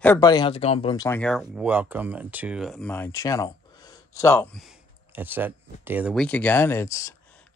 Hey everybody, how's it going? Boomslang here. Welcome to my channel. So, it's that day of the week again. It's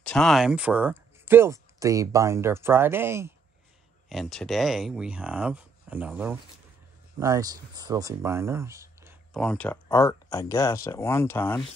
time for Filthy Binder Friday. And today we have another nice Filthy Binder. Belonged to Art, I guess, at one time.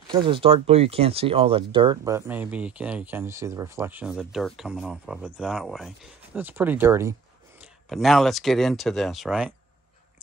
Because it's dark blue, you can't see all the dirt, but maybe you can, you can see the reflection of the dirt coming off of it that way. It's pretty dirty. But now let's get into this, right?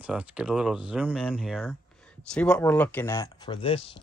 So let's get a little zoom in here. See what we're looking at for this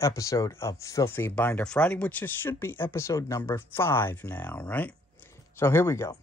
episode of Filthy Binder Friday, which is, should be episode number five now, right? So here we go.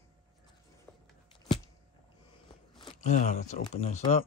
Yeah, let's open this up.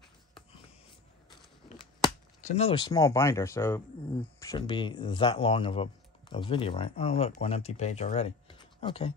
It's another small binder, so shouldn't be that long of a, a video, right? Oh, look, one empty page already. Okay.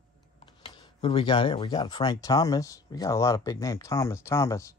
Who do we got here? We got Frank Thomas. We got a lot of big names. Thomas, Thomas.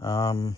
Um,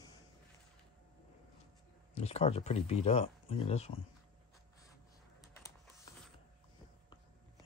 these cards are pretty beat up. Look at this one.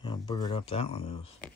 How boogered up that one is.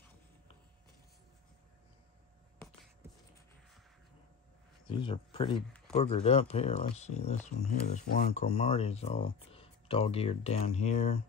These are pretty boogered up here. Let's see this one here. This Juan Cromartie is all dog-eared down here.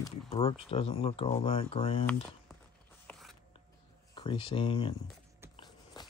Hubie Brooks doesn't look all that grand. Creasing and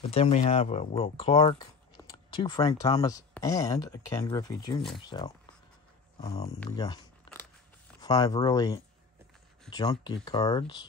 but then we have a Will Clark, two Frank Thomas, and a Ken Griffey Jr. So um, we got five really junky cards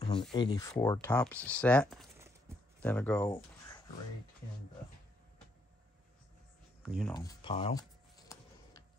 from the 84 Topps set. That'll go right in the, you know, pile.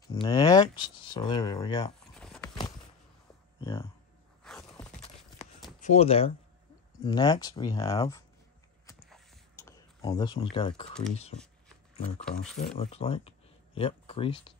Next, so there we go. Yeah. Four there. Next we have, oh, this one's got a crease across it, looks like. Yep, creased.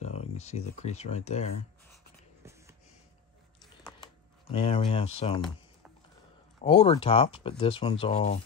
So you can see the crease right there. And we have some older Topps, but this one's all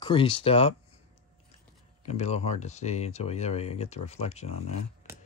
creased up. Gonna be a little hard to see until we, there we get the reflection on there.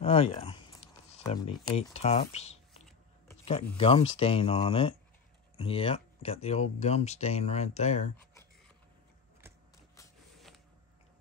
Oh yeah, 78 Topps. It's got gum stain on it. Yep, got the old gum stain right there.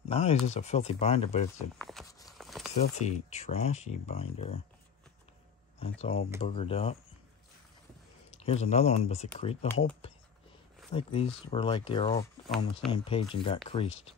Not only is this a filthy binder, but it's a filthy, trashy binder. That's all boogered up. Here's another one with the crease. The whole, like these were like they're all on the same page and got creased.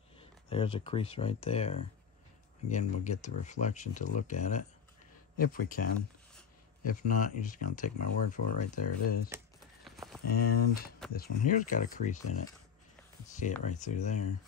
There's a crease right there. Again, we'll get the reflection to look at it if we can. If not, you're just going to take my word for it. Right there it is. And this one here's got a crease in it. See it right through there.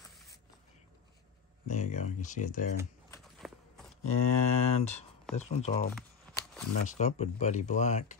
There you go. You can see it there. And this one's all messed up with Buddy Black.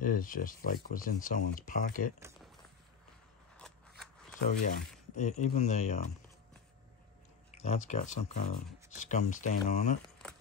It is just like was in someone's pocket. So yeah, it, even the, uh, that's got some kind of scum stain on it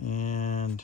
and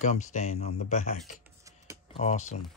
gum stain on the back. Awesome.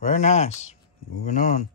Very nice. Moving on.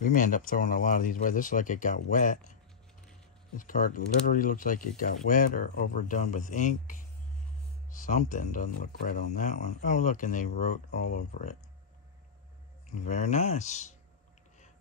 We may end up throwing a lot of these away. This like it got wet. This card literally looks like it got wet or overdone with ink. Something doesn't look right on that one. Oh, look, and they wrote all over it. Very nice.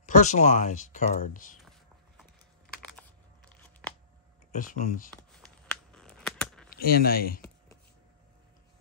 Personalized cards. This one's in a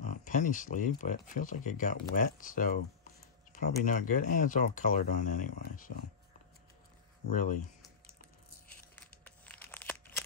uh, penny sleeve, but it feels like it got wet, so it's probably not good. And it's all colored on anyway, so really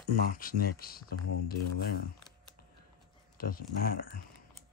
mocks nicks the whole deal there. Doesn't matter.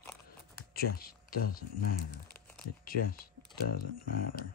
It just doesn't matter. It just doesn't matter.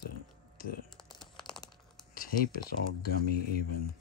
The, the tape is all gummy even.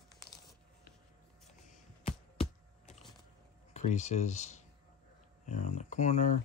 Creases on the corner.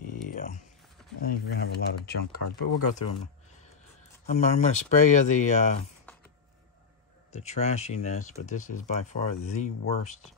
Yeah, I think we're gonna have a lot of junk cards, but we'll go through them. I'm, I'm gonna spare you the uh, the trashiness, but this is by far the worst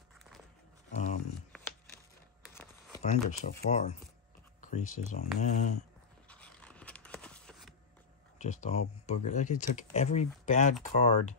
um, binder so far. Creases on that. Just all boogered. Like it took every bad card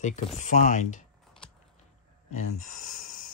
they could find and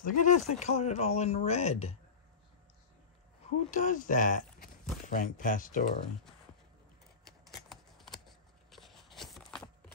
Look at this, they colored it all in red. Who does that? Frank Pastore.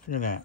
Look at that.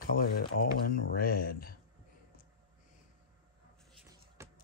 Colored it all in red.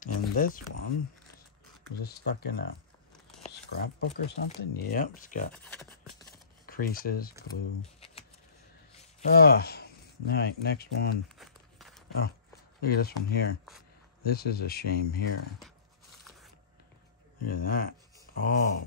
And this one was just stuck in a scrapbook or something. Yep, it's got creases, glue. Ah, oh, right, next one. Look at this one here. This is a shame here. Look at that. Oh,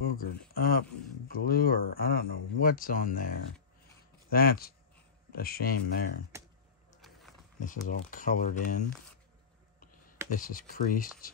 boogered up glue or I don't know what's on there. That's a shame there. This is all colored in. This is creased.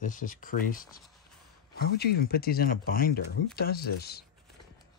This is creased. Why would you even put these in a binder? Who does this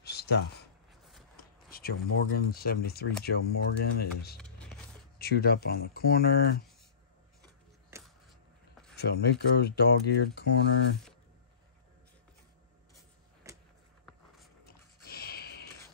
stuff? Joe Morgan, 73 Joe Morgan is chewed up on the corner. Phil Niekro's dog-eared corner.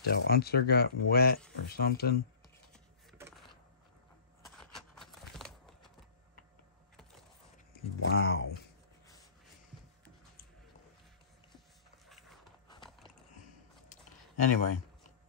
Del Unser got wet or something. Wow. Anyway,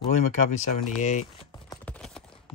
Willie McCovey 78.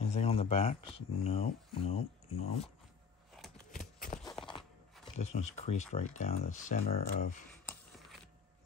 Anything on the backs? No, no, no. This one's creased right down the center of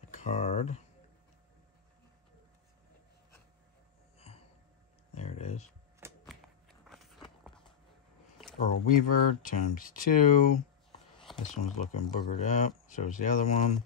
the card. There it is. Earl Weaver times two. This one's looking boogered up. So is the other one.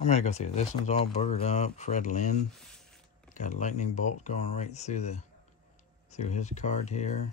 I'm going to go through. This one's all boogered up. Fred Lynn. Got a lightning bolt going right through the through his card here.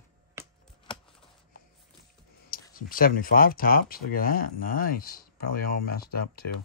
Some 75 Topps. Look at that. Nice. Probably all messed up too.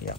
Yep.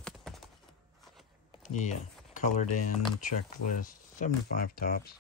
Yeah. Colored in checklist. 75 Topps.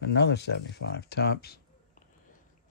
Another 75 Topps.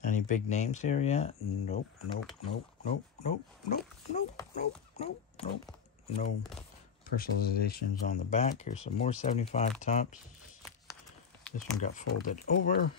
Any big names here yet? Nope, nope, nope, nope, nope, nope, nope, nope, nope, nope. No personalizations on the back. Here's some more 75 Topps. This one got folded over.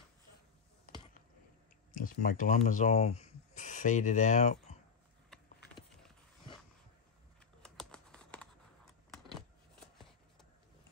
This Mike glum is all faded out.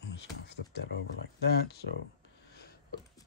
I'm just going to flip that over like that. So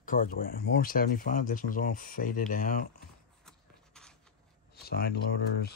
cards were more 75. This one's all faded out. Side loaders.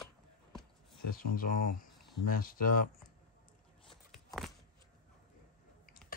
This one's all messed up.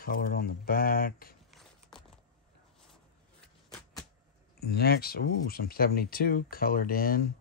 Colored on the back. Next, ooh, some 72 colored in.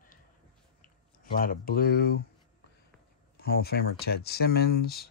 A lot of blue. Hall of Famer Ted Simmons.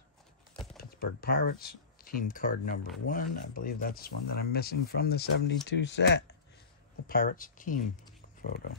Pittsburgh Pirates. Team card number one. I believe that's one that I'm missing from the 72 set. The Pirates team photo.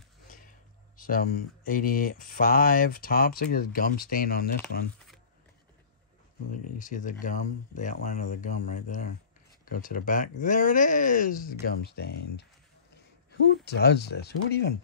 Some 85 Topps. Look at gum stain on this one. You see the gum? The outline of the gum right there. Go to the back. There it is! Gum stained. Who does this? Who would even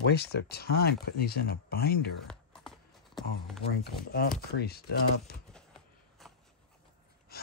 waste their time putting these in a binder? All wrinkled up, creased up.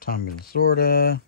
Tommy Lasorda.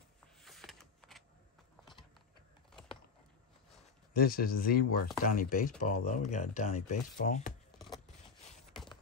This is the worst Donnie baseball, though. We got a Donnie baseball.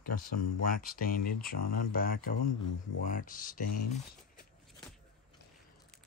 Got some wax stainage on the back of them. Wax stains.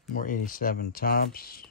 More 87 Topps.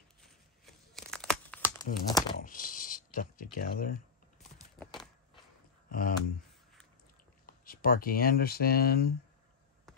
Ooh, that's all stuck together. Um, Sparky Anderson.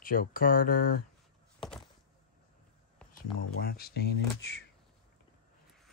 Joe Carter. Some more wax stainage.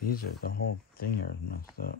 These are, the whole thing here is messed up.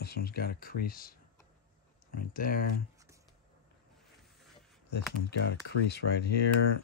This one's got a crease right there. This one's got a crease right here.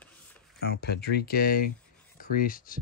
Al Pedrique, creased.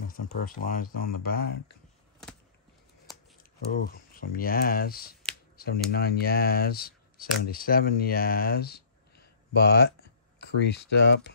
Nothing personalized on the back. Oh, some Yaz. 79 Yaz. 77 Yaz. But creased up.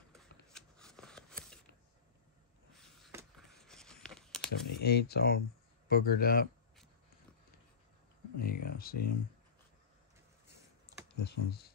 78's all boogered up. There you go, see them? This one's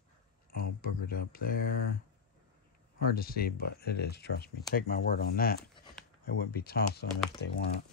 all boogered up there. Hard to see, but it is, trust me. Take my word on that. I wouldn't be tossing them if they weren't.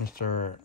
Mr.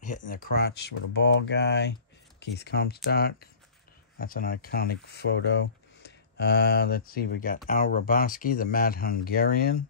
Hitting the crotch with a ball guy. Keith Comstock. That's an iconic photo. Uh, let's see, we got Al Hrabosky, the Mad Hungarian.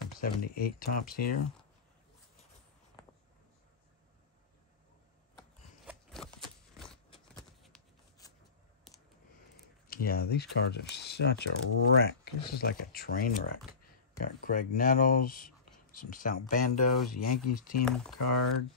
Some 78 Topps here. Yeah, these cards are such a wreck. This is like a train wreck. Got Graig Nettles, some Sal Bandos, Yankees team card.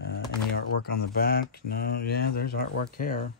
Uh, any artwork on the back? No, yeah, there's artwork here.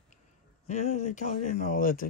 Yeah, they colored in all that.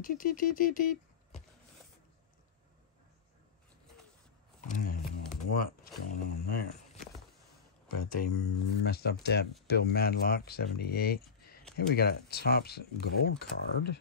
I don't know what's going on there. But they messed up that Bill Madlock 78. Here we got a Topps gold card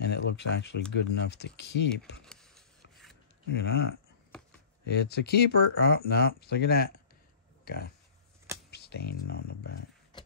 and it looks actually good enough to keep. Look at that. It's a keeper. Oh, no. Look at that. Got stain on the back.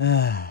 Ah.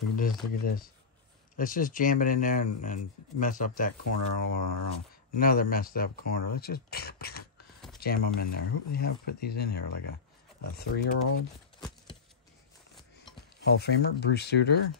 look at this. Look at this. Let's just jam it in there and, and mess up that corner all on our own. Another messed up corner. Let's just jam them in there. Who they have put these in here? Like a, a three-year-old? Hall of Famer, Bruce Sutter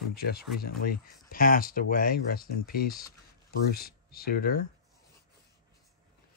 who just recently passed away. Rest in peace, Bruce Sutter.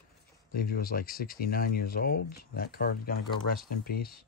I believe he was like 69 years old. That card's going to go rest in peace.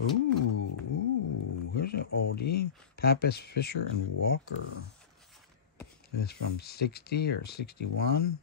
Ooh, ooh, here's an oldie. Pappas, Fisher, and Walker. This from 60 or 61.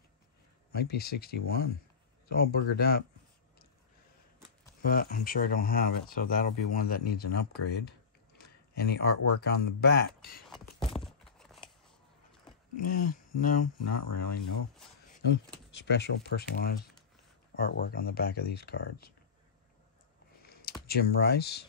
Might be 61. It's all boogered up. But I'm sure I don't have it, so that'll be one that needs an upgrade. Any artwork on the back? Yeah, no, not really. No, no special personalized artwork on the back of these cards. Jim Rice.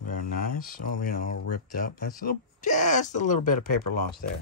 Very nice. Oh, you know, ripped up. That's a little, just a little bit of paper loss there.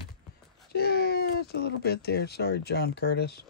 Just a little bit there. Sorry, John Curtis.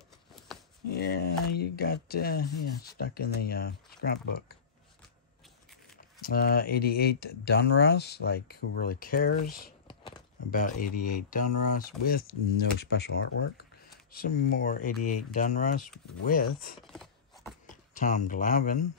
Yeah, you got, uh, yeah, stuck in the uh, scrapbook. Uh, 88 Donruss, like who really cares about 88 Donruss with no special artwork. Some more 88 Donruss with Tom Glavine.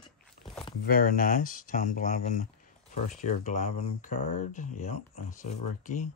Very nice. Tom Glavine, first year Glavine card. Yep, that's a rookie.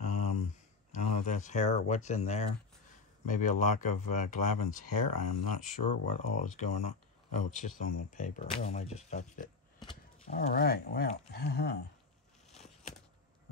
Um, I don't know if that's hair or what's in there. Maybe a lock of uh, Glavine's hair. I am not sure what all is going on. Oh, it's just on the paper. Oh, I just touched it. All right, well, uh-huh.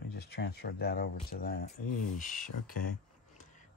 We just transferred that over to that. Eesh, okay.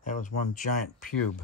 That was one giant pube.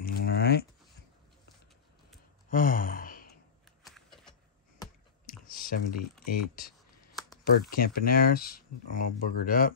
All right. Oh. 78 Bert Campaneris, all boogered up.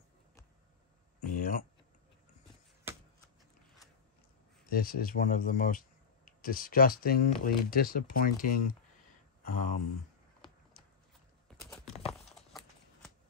Yep. This is one of the most disgustingly disappointing um,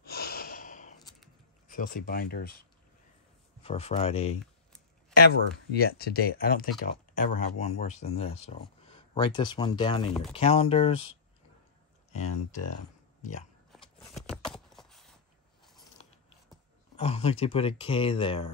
filthy binders for Friday ever yet to date. I don't think I'll ever have one worse than this. So write this one down in your calendars. And uh, yeah. Oh, look, they put a K there.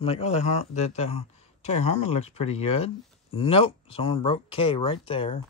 I'm like, oh, the, the, the Terry Harmon looks pretty good. Nope, someone broke K right there.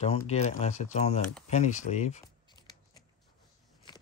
Don't get it unless it's on the penny sleeve.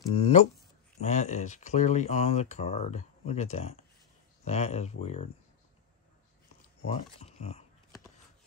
Nope, that is clearly on the card. Look at that. That is weird. What? Oh,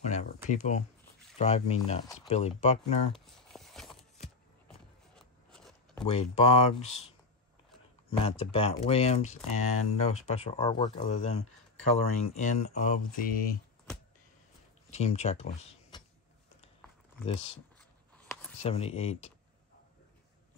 whatever. People drive me nuts. Billy Buckner. Wade Boggs. Matt the Bat Williams. And no special artwork other than coloring in of the team checklist. This 78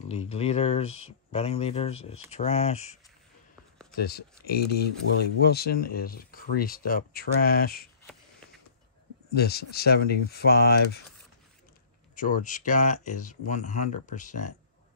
league leaders, betting leaders is trash. This 80 Willie Wilson is creased up trash. This 75 George Scott is 100%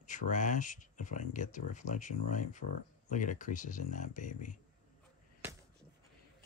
trashed. If I can get the reflection right for, look at the creases in that baby.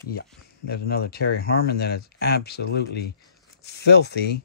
Yeah. There's another Terry Harmon that is absolutely filthy.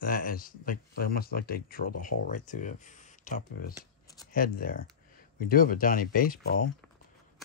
That is like almost like they drilled a hole right through the top of his head there. We do have a Donnie baseball.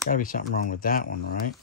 Gotta be something wrong with that one, right?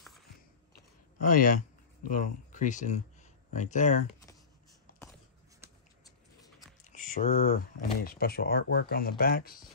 Oh yeah, little creasing right there. Sure, any special artwork on the backs?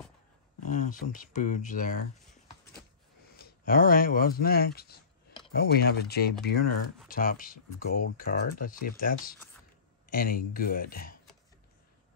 Uh, some spooge there. All right, what's next? Oh, we have a Jay Buhner Topps gold card. Let's see if that's any good.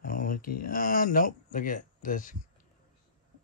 Oh, look, uh, nope. Look at this.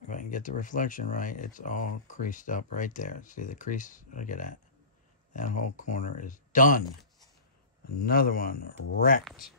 If I can get the reflection right, it's all creased up right there. See the crease? Look at that. That whole corner is done. Another one wrecked.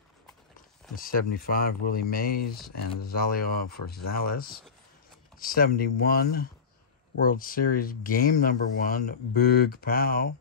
The 75 Willie Mays and Zoilo Versalles. 71 World Series game number one, Boog Powell.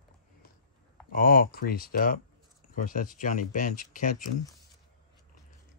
All creased up. Of course, that's Johnny Bench catching.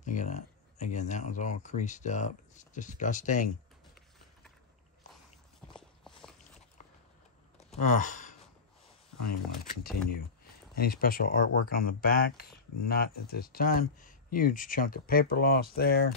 Look at that. Again, that was all creased up. It's disgusting. Ugh. I don't even want to continue. Any special artwork on the back? Not at this time. Huge chunk of paper loss there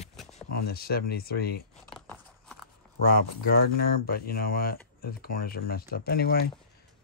on the 73 Rob Gardner. But you know what? The corners are messed up anyway.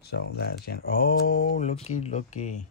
So that's in. Oh, looky, looky.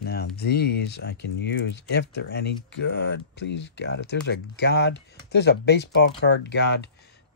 Now these I can use if they're any good. Please God, if there's a God, if there's a baseball card God,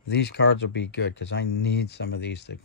these cards will be good because I need some of these to,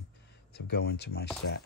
to go into my set.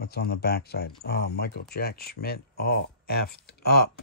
What's on the backside? Oh, Michael Jack Schmidt all effed up.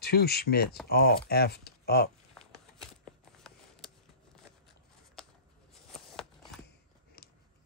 Two Schmidts all effed up.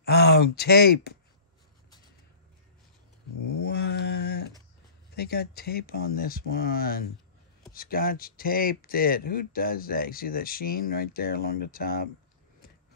Oh, tape. What? They got tape on this one. Scotch taped it. Who does that? You see that sheen right there along the top?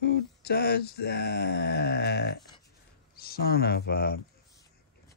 Who does that? Son of a...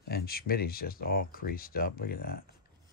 And Schmidt's just all creased up. Look at that.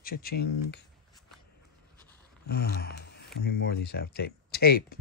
Cha-ching. Oh, how many more of these have tape? Tape.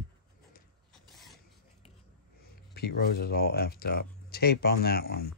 Pete Rose is all effed up. Tape on that one.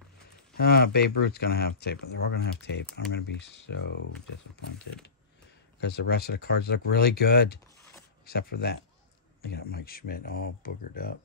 Ah, Babe Ruth's going to have tape. They're all going to have tape. I'm going to be so disappointed. Because the rest of the cards look really good. Except for that. Look at Mike Schmidt all boogered up.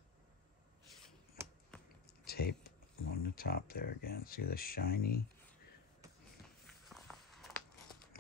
Tape along the top there again. See the shiny?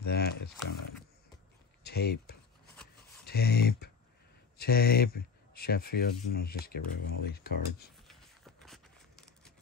That is going to tape. Tape. Tape. Sheffield. Let's just get rid of all these cards.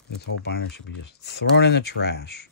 This whole binder should be just thrown in the trash.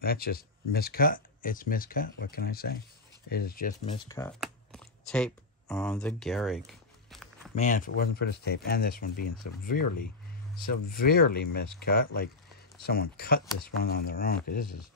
That's just miscut. It's miscut. What can I say? It is just miscut. Tape on the Gehrig. Man, if it wasn't for this tape and this one being severely, severely miscut, like someone cut this one on their own, because this is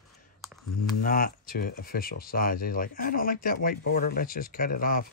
not to official size. He's like, I don't like that white border. Let's just cut it off.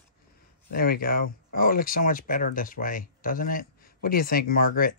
There we go. Oh, it looks so much better this way, doesn't it? What do you think, Margaret?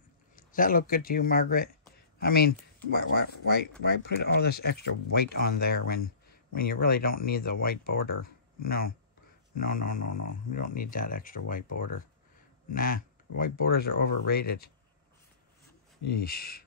Does that look good to you, Margaret? I mean, why, why, why, why put all this extra white on there when, when you really don't need the white border? No, no, no, no, no. You don't need that extra white border. Nah, white borders are overrated. Yeesh.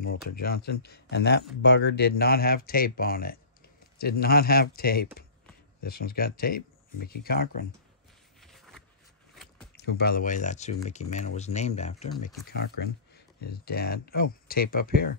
Walter Johnson. And that bugger did not have tape on it. Did not have tape. This one's got tape. Mickey Cochrane. Who, by the way, that's who Mickey Mantle was named after. Mickey Cochrane, his dad. Oh, tape up here.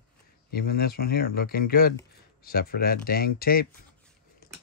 Even this one here, looking good. Except for that dang tape.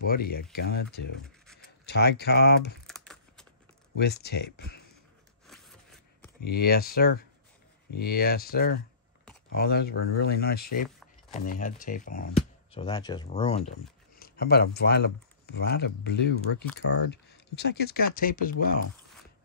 What are you gonna do? Ty Cobb with tape. Yes, sir. Yes, sir. All those were in really nice shape, and they had tape on. So that just ruined them. How about a Vida, Vida Blue rookie card? Looks like it's got tape as well.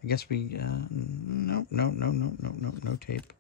I guess we, uh, no, no, no, no, no, no, no tape.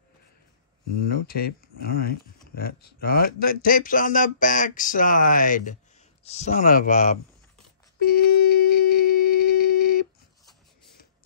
No tape. All right. That's, uh, the tape's on the back side. Son of a beep.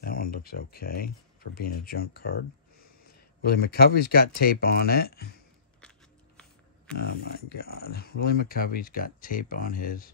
That one looks okay for being a junk card. Willie McCovey's got tape on it. Oh my God. Willie McCovey's got tape on his.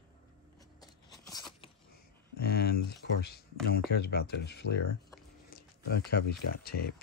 And of course, no one cares about this Fleer. The cubby's got tape.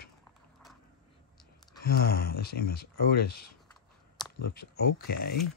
Ah, this Amos Otis looks okay.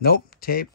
Nope, tape.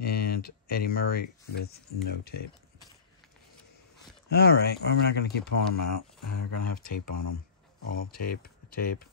And Eddie Murray with no tape. All right, well, we're not going to keep pulling them out. We're going to have tape on them. All tape, tape,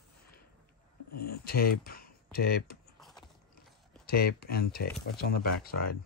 tape, tape, tape, and tape. What's on the back side?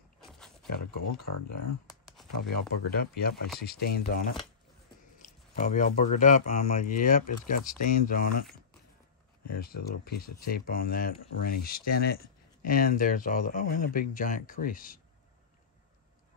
Got a gold card there. Probably all boogered up. Yep, I see stains on it. Probably all boogered up. I'm like, yep, it's got stains on it. There's the little piece of tape on that. Rennie Stennett. And there's all the... Oh, and a big giant crease.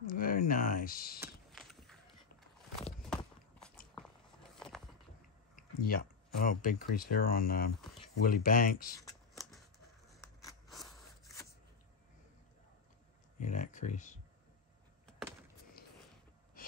Very nice. Yeah. Oh, big crease there on um, Willie Banks. Look at that crease.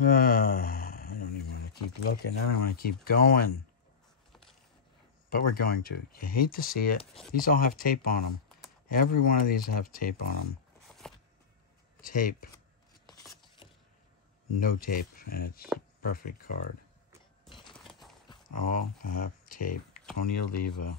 I don't even want to keep looking. I don't want to keep going. But we're going to. You hate to see it. These all have tape on them. Every one of these have tape on them. Tape. No tape. And it's perfect card. All have tape. Tony Oliva.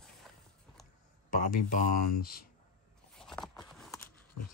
Bobby Bonds.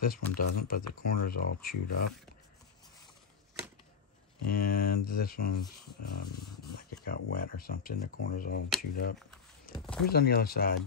This one doesn't, but the corner's all chewed up. And this one's um, like it got wet or something. The corner's all chewed up. Here's on the other side.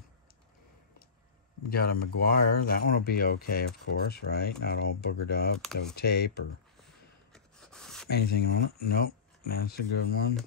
Got a McGuire. That one will be okay, of course, right? Not all boogered up. No tape or anything on it. Nope. That's a good one.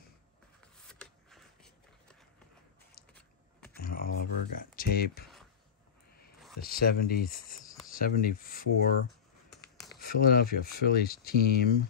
Oliver got tape. The 70, 74 Philadelphia Phillies team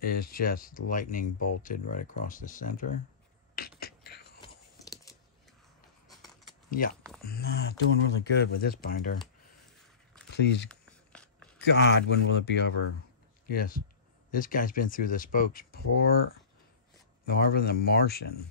is just lightning bolted right across the center. Yeah, doing really good with this binder. Please, God, when will it be over? Yes, this guy's been through the spokes. Poor Marvin the Martian.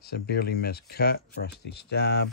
Severely miscut, Rusty Staub.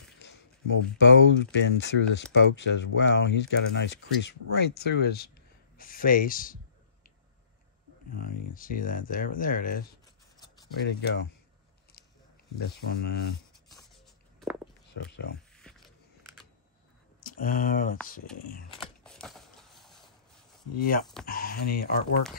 Well, Bo's been through the spokes as well. He's got a nice crease right through his face. Oh, you can see that there. There it is. Way to go. This one, uh, so-so. Uh, let's see. Yep. Any artwork?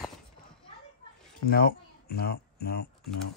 No, no, no, no.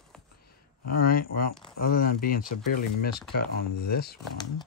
All right, well, other than being severely miscut on this one.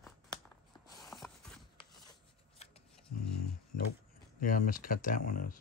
Mm, nope. Yeah, I miscut that one is.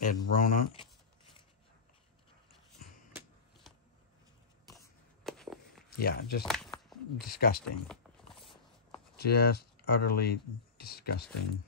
Ed Rona. Yeah, just disgusting. Just utterly disgusting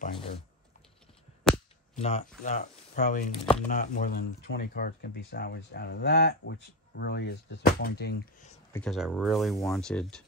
binder. Not, not, probably not more than 20 cards can be salvaged out of that, which really is disappointing because I really wanted,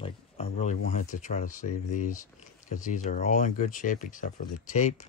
like, I really wanted to try to save these because these are all in good shape except for the tape,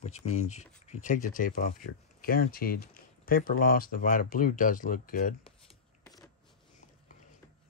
which means if you take the tape off, you're guaranteed paper loss. The Vida Blue does look good.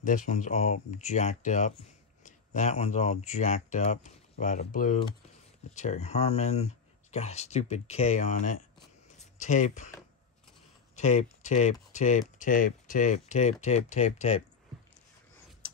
This one's all jacked up. That one's all jacked up. Vida Blue. The Terry Harmon. It's got a stupid K on it. Tape. Tape, tape, tape, tape, tape, tape, tape, tape, tape.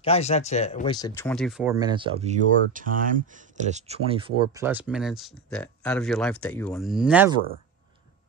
Guys, that's it. I wasted 24 minutes of your time. That is 24 plus minutes that out of your life that you will never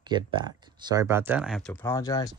get back. Sorry about that. I have to apologize.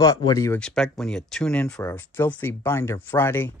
But what do you expect when you tune in for a filthy binder Friday?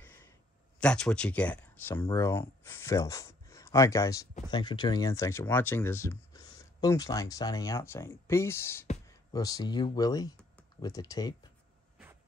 That's what you get. Some real filth. All right, guys. Thanks for tuning in. Thanks for watching. This is Boomslang signing out, saying peace. We'll see you, Willie, with the tape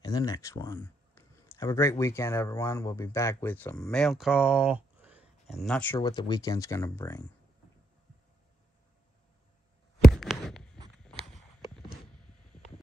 in the next one. Have a great weekend, everyone. We'll be back with some mail call. And not sure what the weekend's going to bring.